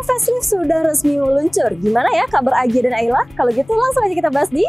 Facelift sudah resmi meluncur. Gimana ya kabar Agia dan Ayla? Kalau gitu langsung aja kita bahas di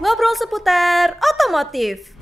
Ngobrol seputar otomotif.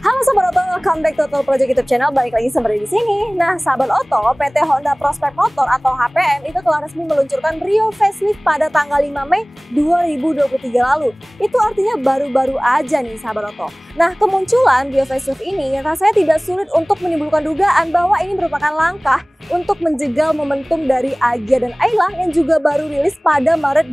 Halo Sobat Oto, welcome back to Total Project YouTube channel. Balik lagi sama di sini. Nah, Sahabat Oto, PT Honda Prospect Motor atau HPM itu telah resmi meluncurkan Brio facelift pada tanggal 5 Mei 2023 lalu. Itu artinya baru-baru aja nih Sahabat Oto. Nah, kemunculan Brio facelift ini yang rasanya tidak sulit untuk menimbulkan dugaan bahwa ini merupakan langkah untuk menjegal momentum dari Agia dan Ayla yang juga baru rilis pada Maret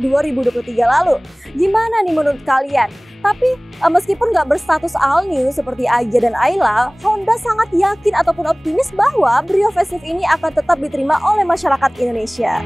2023 lalu. Gimana nih menurut kalian? Tapi uh, meskipun nggak berstatus all new seperti Agia dan Ayla, Honda sangat yakin ataupun optimis bahwa Brio Facelift ini akan tetap diterima oleh masyarakat Indonesia.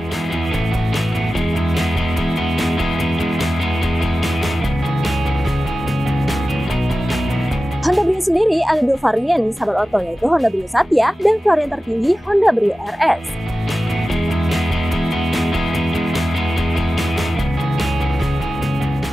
Honda Brio sendiri ada dua varian nih sahabat oto yaitu Honda Brio Satya dan varian tertinggi Honda Brio RS.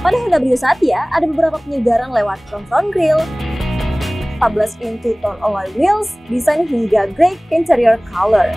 Pada Honda Brio Satya ada beberapa penyegaran lewat front front grille, 14 in two tone alloy wheels, desain hingga grey interior color.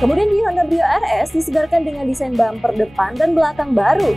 Kemudian di Honda Brio RS disegarkan dengan desain bumper depan dan belakang baru.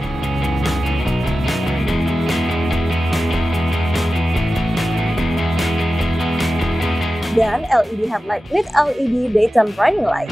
Dan LED headlight with LED daytime running light.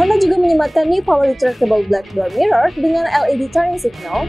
Honda juga menyematkan new power retractable black door mirror dengan LED turning signal,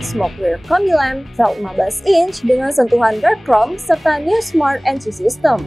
smoke rear combi lamp, felt 15 inch dengan sentuhan dark chrome, serta new smart entry system.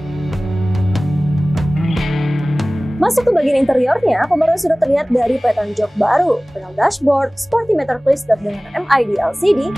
Masuk ke bagian interiornya, pembaruan sudah terlihat dari pattern jok baru, panel dashboard, sporty meter cluster dengan MID LCD,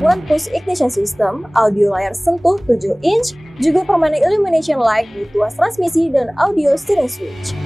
one push ignition system, audio layar sentuh 7 inch, juga permanen illumination light di tuas transmisi dan audio steering switch.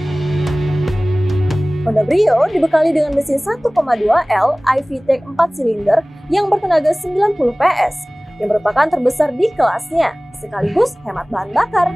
Honda Brio dibekali dengan mesin 1,2L iVTEC 4 silinder yang bertenaga 90 PS, yang merupakan terbesar di kelasnya, sekaligus hemat bahan bakar.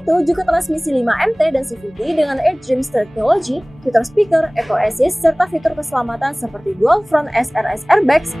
Itu, juga transmisi 5MT dan CVT dengan AirDreams Technology, fitur speaker, Eco Assist, serta fitur keselamatan seperti dual front SRS airbags,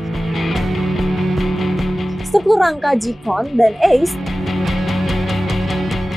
struktur rangka G-Con dan ACE,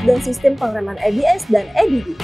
dan sistem pengereman ABS dan ABD.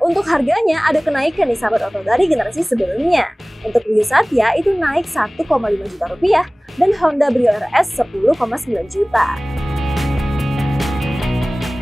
Untuk harganya ada kenaikan nih sahabat oto dari generasi sebelumnya. Untuk Brio Satya itu naik 1,5 juta rupiah dan Honda Brio RS 10,9 juta.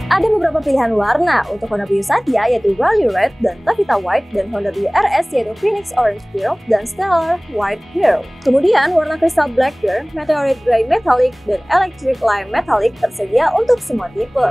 Ada beberapa pilihan warna untuk Honda Brio Satya yaitu Rally Red dan Tavita White dan Honda Brio RS yaitu Phoenix Orange Pearl dan Stellar White Pearl. Kemudian warna Crystal Black Pearl, Meteorite Grey Metallic, dan Electric Lime Metallic tersedia untuk semua tipe.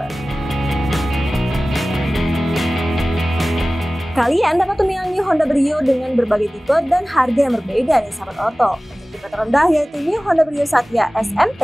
Kalian dapat memilih Honda Brio dengan berbagai tipe dan harga yang berbeda nih sahabat oto. Tipe terendah yaitu New Honda Brio Satya SMT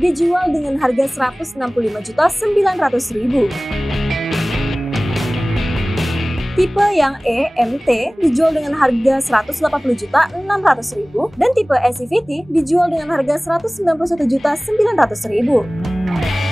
dijual dengan harga 165.900.000. Tipe yang EMT dijual dengan harga 180.600.000 dan tipe SCVT dijual dengan harga 191.900.000.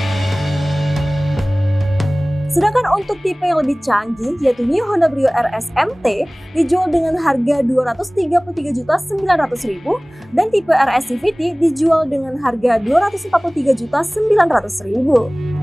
Sedangkan untuk tipe yang lebih canggih yaitu New Honda Brio RS MT dijual dengan harga 233.900.000 dan tipe RS CVT dijual dengan harga 243.900.000.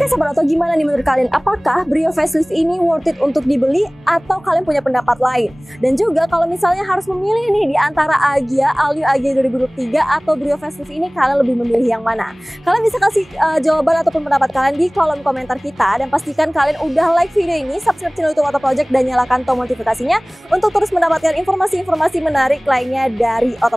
Oke Sobat Oto, gimana nih menurut kalian? Apakah Brio facelift ini worth it untuk dibeli atau kalian punya pendapat lain? Dan juga kalau misalnya harus memilih nih di antara Agia, Alio Agia 2023 atau Brio facelift ini kalian lebih memilih yang mana? Kalian bisa kasih uh, jawaban ataupun pendapat kalian di kolom komentar kita dan pastikan kalian udah like video ini, subscribe channel YouTube Auto Project dan nyalakan tombol notifikasinya untuk terus mendapatkan informasi-informasi menarik lainnya dari Auto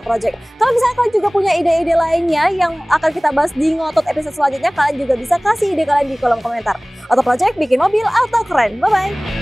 Project. Kalau misalnya kalian juga punya ide-ide lainnya yang akan kita bahas di ngotot episode selanjutnya, kalian juga bisa kasih ide kalian di kolom komentar. Auto Project bikin mobil auto keren. Bye-bye.